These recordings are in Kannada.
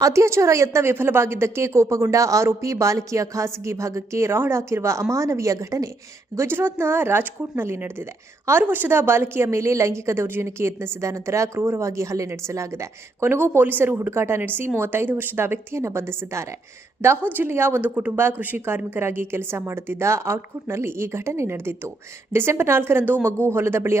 ಅತ್ಯಾಚಾರ ಯತ್ನ ವಿಫಲವಾಗಿದ್ದಕ್ಕೆ ಕೋಪಗೊಂಡ ಆರೋಪಿ ಬಾಲಕಿಯ ಖಾಸಗಿ ಭಾಗಕ್ಕೆ ರಾಡ್ ಹಾಕಿರುವ ಅಮಾನವೀಯ ಘಟನೆ ಗುಜರಾತ್ನ ರಾಜ್ಕೋಟ್ನಲ್ಲಿ ನಡೆದಿದೆ. ಆರು ವರ್ಷದ ಬಾಲಕಿಯ ಮೇಲೆ ಲೈಂಗಿಕ ದೌರ್ಜನ್ಯಕ್ಕೆ ಯತ್ನಿಸಿದ ನಂತರ ಕ್ರೂರವಾಗಿ ಹಲ್ಲೆ ನಡೆಸಲಾಗಿದೆ. ಕೊನೆಗೂ ಪೊಲೀಸರು ಹುಡುಕಾಟ ನಡೆಸಿ ಮೂವತ್ತೈದು ವರ್ಷದ ವ್ಯಕ್ತಿಯನ್ನು ಬಂಧಿಸಿದ್ದಾರೆ. ದಾಹೋದ್ ಜಿಲ್ಲೆಯ ಒಂದು ಕುಟುಂಬ ಕೃಷಿ ಕಾರ್ಮಿಕರಾಗಿ ಕೆಲಸ ಮಾಡುತ್ತಿದ್ದ ಔಟ್ಕೋಟ್ನಲ್ಲಿ ಈ ಘಟನೆ ನಡೆದಿತ್ತು. ಡಿಸೆಂಬರ್ ನಾಲ್ಕರಂದು ಮಗು ಹೊಲದ ಬಳಿ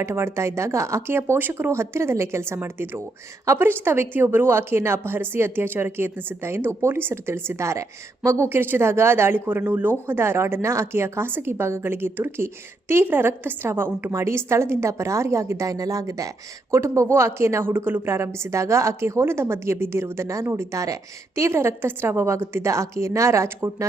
ಆಟವಾಡ್ತಾ ಇದ್ದಾಗ ಆಕೆಯ ಪೋಷಕರು ಹತ್ತಿರದಲ್ಲೇ ಕೆಲಸ ಮಾಡುತ್ತಿದ್ದರು ಅಪರಿಚಿತ ವ್ಯಕ್ತಿಯೊಬ್ಬರು ಆಕೆಯನ್ನು ಅಪಹರಿಸಿ ಅತ್ಯಾಚಾರಕ್ಕೆ ಯತ್ನಿಸಿದ್ದ ಎಂದು ಪೊಲೀಸರು ತಿಳಿಸಿದ್ದಾರೆ. ಮಗು ಕಿರಿಚಿದಾಗ ದಾಳಿಕೋರನು ಲೋಹದ ರಾಡನ್ನ ಆಕೆಯ ಖಾಸಗಿ ಭಾಗಗಳಿಗೆ ತುರುಕಿ ತೀವ್ರ ರಕ್ತಸ್ರಾವ ಉಂಟು ಮಾಡಿ ಸ್ಥಳದಿಂದ ಪರಾರಿಯಾಗಿದ್ದ ಎನ್ನಲಾಗಿದೆ. ಕುಟುಂಬವು ಆಕೆಯನ್ನು ಹುಡುಕಲು ಪ್ರಾರಂಭಿಸಿದಾಗ ಆಕೆ ಹೊಲದ ಮಧ್ಯೆ ಬಿದ್ದಿರುವುದನ್ನು ನೋಡಿದ್ದಾರೆ. ತೀವ್ರ ರಕ್ತಸ್ರಾವವಾಗುತ್ತಿದ್ದ ಆಕೆಯನ್ನ ರಾಜ್ಕೋಟ್ನ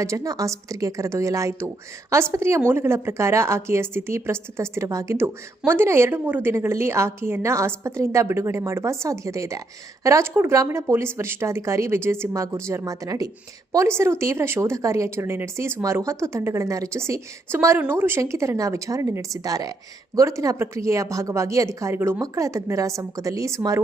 ಜನ ಆಸ್ಪತ್ರೆಗೆ ಕರೆದೊಯ್ಯಲಾಯಿತು. ಆಸ್ಪತ್ರೆಯ ಮೂಲಗಳ ಪ್ರಕಾರ ಆಕೆಯ ಸ್ಥಿತಿ ಪ್ರಸ್ತುತ ಸ್ಥಿರವಾಗಿದ್ದು, ಮುಂದಿನ ಎರಡು ಮೂರು ದಿನಗಳಲ್ಲಿ ಆಕೆಯನ್ನ ಆಸ್ಪತ್ರೆಯಿಂದ ಬಿಡುಗಡೆ ಮಾಡುವ ಸಾಧ್ಯತೆ ಇದೆ. ರಾಜ್ಕೋಟ್ ಗ್ರಾಮೀಣ ಪೊಲೀಸ್ ವರಿಷ್ಠಾಧಿಕಾರಿ ವಿಜಯ್ ಸಿಂಹ, ಗುರ್ಜರ್ ಮಾತನಾಡಿ, ಪೊಲೀಸರು ತೀವ್ರ ಶೋಧ ಕಾರ್ಯಾಚರಣೆ ನಡೆಸಿ ಸುಮಾರು ಹತ್ತು ತಂಡಗಳನ್ನು ರಚಿಸಿ ಸುಮಾರು ನೂರು ಶಂಕಿತರನ್ನ ವಿಚಾರಣೆ ನಡೆಸಿದ್ದಾರೆ. ಗುರುತಿನ ಪ್ರಕ್ರಿಯೆಯ ಭಾಗವಾಗಿ ಅಧಿಕಾರಿಗಳು ಮಕ್ಕಳ ತಜ್ಞರ ಸಮ್ಮುಖದಲ್ಲಿ ಸುಮಾರು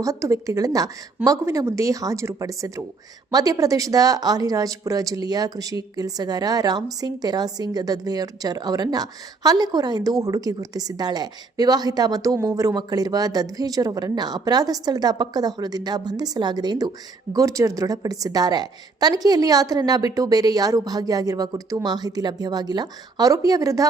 ಹತ್ತು ವ್ಯಕ್ತಿಗಳನ್ನು ಮಗುವಿನ ಮುಂದೆ ಹಾಜರುಪಡಿಸಿದರು. ಮಧ್ಯಪ್ರದೇಶದ ಆಲಿರಾಜ್ಪುರ ಜಿಲ್ಲೆಯ ಕೃಷಿ ಕೆಲಸಗಾರ ರಾಮ್ ಸಿಂಗ್, ತೆರಾ ಸಿಂಗ್ ದದ್ವೇರ್ಜರ್ ಅವರನ್ನ ಹಲ್ಲೆಕೋರ ಎಂದು ಹುಡುಕಿ ಗುರುತಿಸಿದ್ದಾಳೆ. ವಿವಾಹಿತ ಮತ್ತು ಮೂವರು ಮಕ್ಕಳಿರುವ ದದ್ವೇಜರ್ ಅವರನ್ನ ಅಪರಾಧ ಸ್ಥಳದ ಪಕ್ಕದ ಹೊಲದಿಂದ ಬಂಧಿಸಲಾಗಿದೆ ಎಂದು ಗುರ್ಜರ್ ದೃಢಪಡಿಸಿದ್ದಾರೆ. ತನಿಖೆಯಲ್ಲಿ ಆತನನ್ನ ಬಿಟ್ಟು ಬೇರೆ ಯಾರೂ ಭಾಗಿಯಾಗಿರುವ ಕುರಿತು ಮಾಹಿತಿ ಲಭ್ಯವಾಗಿಲ್ಲ. ಆರೋಪಿಯ ವಿರುದ್ಧ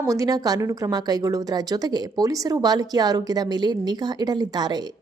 ಮುಂದಿನ ಕಾನೂನು ಕ್ರಮ ಕೈಗೊಳ್ಳುವುದರ ಜೊತೆಗೆ ಪೊಲೀಸರು ಬಾಲಕಿಯ ಆರೋಗ್ಯದ ಮೇಲೆ ನಿಗಾ ಇಡಲಿದ್ದಾರೆ.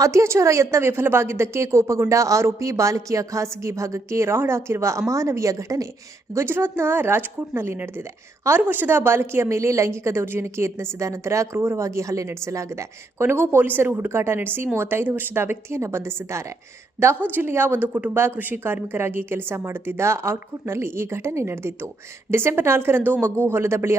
ಅತ್ಯಾಚಾರ ಯತ್ನ ವಿಫಲವಾಗಿದ್ದಕ್ಕೆ ಕೋಪಗೊಂಡ ಆರೋಪಿ ಬಾಲಕಿಯ ಖಾಸಗಿ ಭಾಗಕ್ಕೆ ರಾಡ್ ಹಾಕಿರುವ ಅಮಾನವೀಯ ಘಟನೆ ಗುಜರಾತ್ನ ರಾಜ್ಕೋಟ್ನಲ್ಲಿ ನಡೆದಿದೆ. ಆರು ವರ್ಷದ ಬಾಲಕಿಯ ಮೇಲೆ ಲೈಂಗಿಕ ದೌರ್ಜನ್ಯಕ್ಕೆ ಯತ್ನಿಸಿದ ನಂತರ ಕ್ರೂರವಾಗಿ ಹಲ್ಲೆ ನಡೆಸಲಾಗಿದೆ. ಕೊನೆಗೂ ಪೊಲೀಸರು ಹುಡುಕಾಟ ನಡೆಸಿ ಮೂವತ್ತೈದು ವರ್ಷದ ವ್ಯಕ್ತಿಯನ್ನು ಬಂಧಿಸಿದ್ದಾರೆ. ದಾಹೋದ್ ಜಿಲ್ಲೆಯ ಒಂದು ಕುಟುಂಬ ಕೃಷಿ ಕಾರ್ಮಿಕರಾಗಿ ಕೆಲಸ ಮಾಡುತ್ತಿದ್ದ ಔಟ್ಕೋಟ್ನಲ್ಲಿ ಈ ಘಟನೆ ನಡೆದಿತ್ತು. ಡಿಸೆಂಬರ್ ನಾಲ್ಕರಂದು ಮಗು ಹೊಲದ ಬಳಿ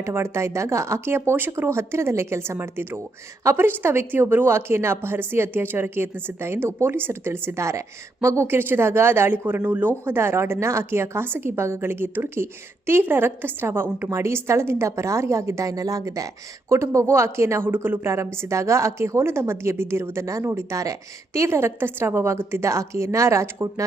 ಆಟವಾಡ್ತಾ ಇದ್ದಾಗ ಆಕೆಯ ಪೋಷಕರು ಹತ್ತಿರದಲ್ಲೇ ಕೆಲಸ ಮಾಡುತ್ತಿದ್ದರು ಅಪರಿಚಿತ ವ್ಯಕ್ತಿಯೊಬ್ಬರು ಆಕೆಯನ್ನು ಅಪಹರಿಸಿ ಅತ್ಯಾಚಾರಕ್ಕೆ ಯತ್ನಿಸಿದ್ದ ಎಂದು ಪೊಲೀಸರು ತಿಳಿಸಿದ್ದಾರೆ. ಮಗು ಕಿರಿಚಿದಾಗ ದಾಳಿಕೋರನು ಲೋಹದ ರಾಡನ್ನ ಆಕೆಯ ಖಾಸಗಿ ಭಾಗಗಳಿಗೆ ತುರುಕಿ ತೀವ್ರ ರಕ್ತಸ್ರಾವ ಉಂಟು ಮಾಡಿ ಸ್ಥಳದಿಂದ ಪರಾರಿಯಾಗಿದ್ದ ಎನ್ನಲಾಗಿದೆ. ಕುಟುಂಬವು ಆಕೆಯನ್ನು ಹುಡುಕಲು ಪ್ರಾರಂಭಿಸಿದಾಗ ಆಕೆ ಹೊಲದ ಮಧ್ಯೆ ಬಿದ್ದಿರುವುದನ್ನು ನೋಡಿದ್ದಾರೆ. ತೀವ್ರ ರಕ್ತಸ್ರಾವವಾಗುತ್ತಿದ್ದ ಆಕೆಯನ್ನ ರಾಜ್ಕೋಟ್ನ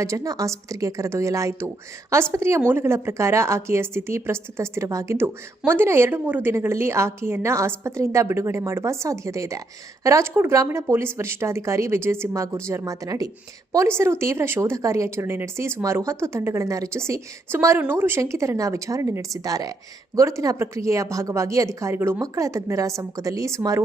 ಜನ ಆಸ್ಪತ್ರೆಗೆ ಕರೆದೊಯ್ಯಲಾಯಿತು. ಆಸ್ಪತ್ರೆಯ ಮೂಲಗಳ ಪ್ರಕಾರ ಆಕೆಯ ಸ್ಥಿತಿ ಪ್ರಸ್ತುತ ಸ್ಥಿರವಾಗಿದ್ದು, ಮುಂದಿನ ಎರಡು ಮೂರು ದಿನಗಳಲ್ಲಿ ಆಕೆಯನ್ನ ಆಸ್ಪತ್ರೆಯಿಂದ ಬಿಡುಗಡೆ ಮಾಡುವ ಸಾಧ್ಯತೆ ಇದೆ. ರಾಜ್ಕೋಟ್ ಗ್ರಾಮೀಣ ಪೊಲೀಸ್ ವರಿಷ್ಠಾಧಿಕಾರಿ ವಿಜಯ್ ಸಿಂಹ ಗುರ್ಜರ್ ಮಾತನಾಡಿ, ಪೊಲೀಸರು ತೀವ್ರ ಶೋಧ ಕಾರ್ಯಾಚರಣೆ ನಡೆಸಿ ಸುಮಾರು ಹತ್ತು ತಂಡಗಳನ್ನು ರಚಿಸಿ ಸುಮಾರು ನೂರು ಶಂಕಿತರನ್ನ ವಿಚಾರಣೆ ನಡೆಸಿದ್ದಾರೆ. ಗುರುತಿನ ಪ್ರಕ್ರಿಯೆಯ ಭಾಗವಾಗಿ ಅಧಿಕಾರಿಗಳು ಮಕ್ಕಳ ತಜ್ಞರ ಸಮ್ಮುಖದಲ್ಲಿ ಸುಮಾರು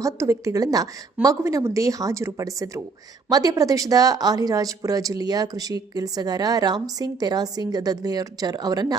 ಹತ್ತು ವ್ಯಕ್ತಿಗಳನ್ನು ಮಗುವಿನ ಮುಂದೆ ಹಾಜರುಪಡಿಸಿದರು. ಮಧ್ಯಪ್ರದೇಶದ ಆಲಿರಾಜ್ಪುರ ಜಿಲ್ಲೆಯ ಕೃಷಿ ಕೆಲಸಗಾರ ರಾಮ್ ಸಿಂಗ್ ತೆರಾಸಿಂಗ್ ದದ್ವೇರ್ಜರ್ ಅವರನ್ನ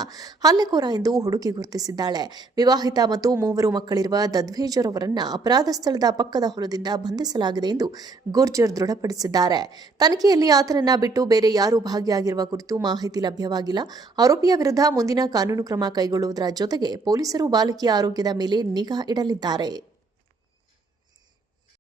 ಹಲ್ಲೆಕೋರ ಎಂದು ಹುಡುಕಿ ಗುರುತಿಸಿದ್ದಾಳೆ. ವಿವಾಹಿತ ಮತ್ತು ಮೂವರು ಮಕ್ಕಳಿರುವ ದದ್ವೇಜರ್ ಅವರನ್ನ ಅಪರಾಧ ಸ್ಥಳದ ಪಕ್ಕದ ಹೊಲದಿಂದ ಬಂಧಿಸಲಾಗಿದೆ ಎಂದು ಗುರ್ಜರ್ ದೃಢಪಡಿಸಿದ್ದಾರೆ. ತನಿಖೆಯಲ್ಲಿ ಆತನನ್ನ ಬಿಟ್ಟು ಬೇರೆ ಯಾರೂ ಭಾಗಿಯಾಗಿರುವ ಕುರಿತು ಮಾಹಿತಿ ಲಭ್ಯವಾಗಿಲ್ಲ. ಆರೋಪಿಯ ವಿರುದ್ಧ ಮುಂದಿನ ಕಾನೂನು ಕ್ರಮ ಕೈಗೊಳ್ಳುವುದರ ಜೊತೆಗೆ ಪೊಲೀಸರು ಬಾಲಕಿಯ ಆರೋಗ್ಯದ ಮೇಲೆ ನಿಗಾ ಇಡಲಿದ್ದಾರೆ.